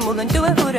I'm do it, hood